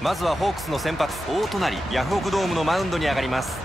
まずはホークスの先発大隣ヤフオクドームのマウンドに上がります。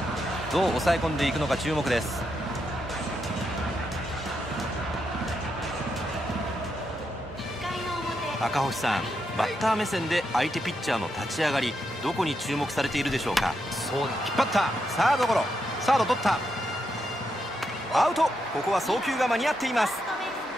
どう抑え込んでいくのか注目です。赤星さんバッター目線で相手ピッチャーの立ち上がりどこに注目されているでしょうか？そうだ。引っ張った。サードゴロ。サード取った。アウト。ここは送球が間に合っています。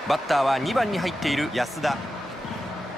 バッターは2番に入っている安田。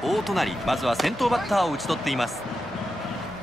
大隣まずは先頭バッターを打ち取っています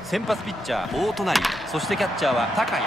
先発ピッチャー大隣。そしてキャッチャーは高谷。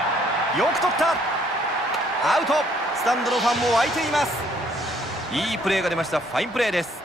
よく取った。アウト。スタンドのファンも湧いています。いいプレーが出ました。ファインプレーです。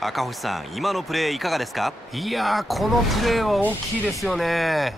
赤星さん今のプレーいかがですか？いやこのプレーは大きいですよね。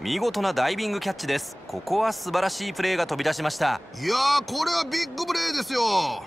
見事なダイビングキャッチです。ここは素晴らしいプレーが飛び出しました。いやこれはビッグプレーですよ。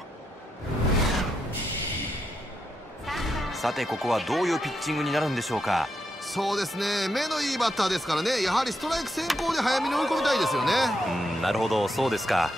さてここはどういうピッチングになるんでしょうか？そうですね。目のいいバッターですからね。やはりストライク先行で早めに追い込みたいですよね。うんなるほど。そうですか。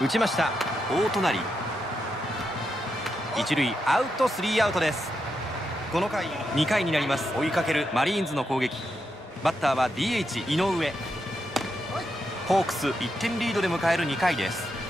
打ちました。大隣。一塁アウトスリーアウトです。この回2回になります。追いかけるマリーンズの攻撃。バッターは DH 井上。ホークス1点リードで迎える2回です。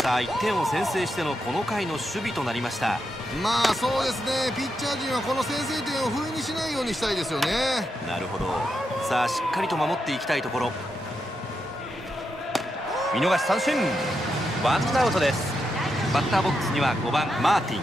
さあ1点を先制してのこの回の守備となりました。まあそうですね。ピッチャー陣はこの先制点を不意にしないようにしたいですよね。なるほど。さあしっかりと守っていきたいところ。見逃し三振。ワンアウトです。バッターボックスには5番マーティン。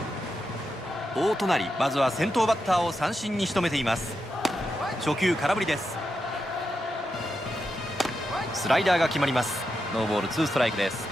大隣まずは先頭バッターを三振に仕留めています。初球空振りです。スライダーが決まります。ノーボールツーストライクです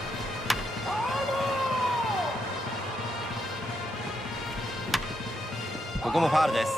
ここもファールです。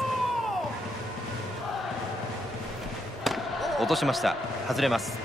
落としました。外れます。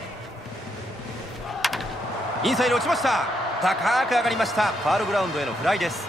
インサイド落ちました。高く上がりました。ファールグラウンドへのフライです。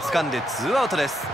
掴んでツーアウトです。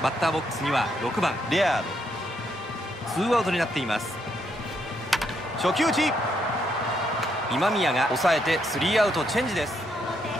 バッターボックスには6番レアード。ツーアウトになっています。初球打ち。今宮が抑えてスリーアウトチェンジです。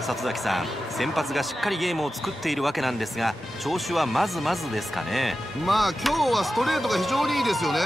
里崎さん。先発がしっかりゲームを作っているわけなんですが調子はまずまずですかね。まあ今日はストレートが非常にいいですよね。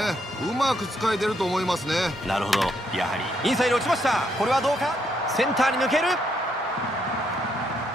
うまく使えてると思いますね。なるほど。やはりインサイド落ちました。これはどうか？センターに抜ける。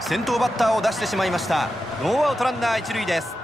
先頭バッターを出してしまいました。ノーアウトランナー一塁です。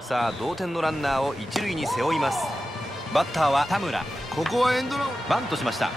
さあ同点のランナーを一塁に背負います。バッターは田村。ここはエンドラン。バントしました。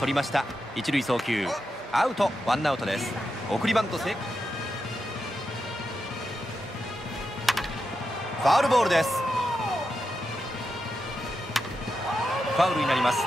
取りました。一塁送球。アウト。ワンアウトです送りバント成ファウルボールです。ファウルになります。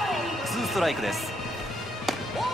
ツーストライクです。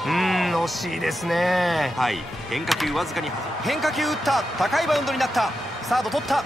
うーん惜しいですね。はい。変化球わずかに変化球打った。高いバウンドになった。サード取った。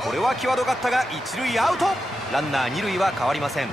これは際どかったが一塁アウト。ランナー二塁は変わりません。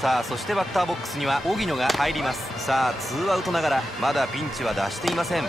さあそしてバッターボックスには荻野が入ります。さあツーアウトながらまだピンチは出していません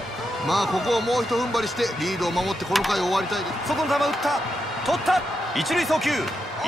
まあここをもうひと踏ん張りしてリードを守ってこの回終わりたいです。外の球打った。取った。一塁送球。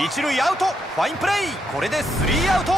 一塁アウト。ファインプレーこれでスリーアウト。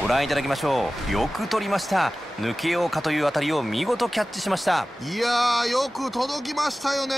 ご覧いただきましょう。よく取りました。抜けようかという当たりを見事キャッチしました。いやーよく届きましたよね。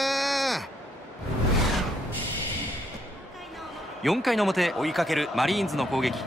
4回の表追いかけるマリーンズの攻撃。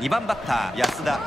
2番バッター安田。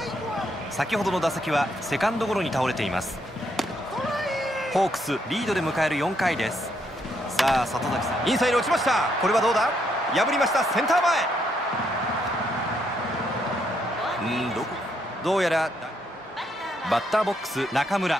先ほどの打席はセカンドゴロに倒れていますホークスリードで迎える4回です。さあ里崎さん。インサイド落ちました。これはどうだ？破りました。センター前。うんどこ？どうやらバッターボックス中村。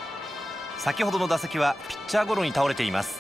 先ほどの打席はピッチャーゴロに倒れています。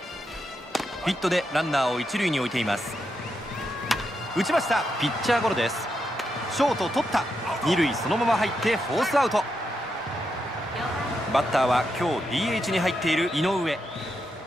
ヒットでランナーを一塁に置いています。打ちました。ピッチャーゴロです。ショート取った。二塁そのまま入ってフォースアウトバッターは今日 DH に入っている井上。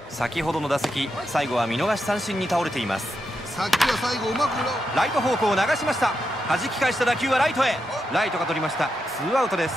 先ほどの打席最後は見逃し三振に倒れています。さっきは最後うまく裏ライト方向を流しました。弾き返した打球はライトへ。ライトが取りました。ツーアウトです。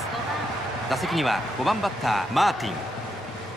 打席には5番バッターマーティン。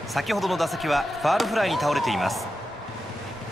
先ほどの打席はファールフライに倒れています。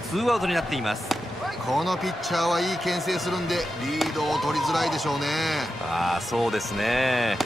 ツーアウトになっています。このピッチャーはいい牽制するんでリードを取りづらいでしょうね。ああそうですね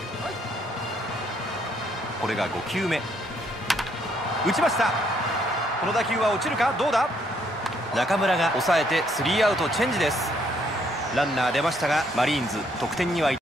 これが5球目。打ちました。この打球は落ちるか？どうだ？中村が抑えてスリーアウトチェンジです。ランナー出ましたがマリーンズ得点には